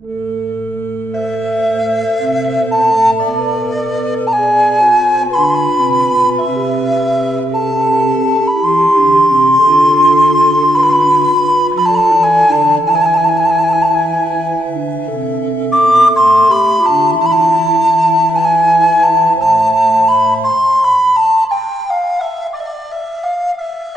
you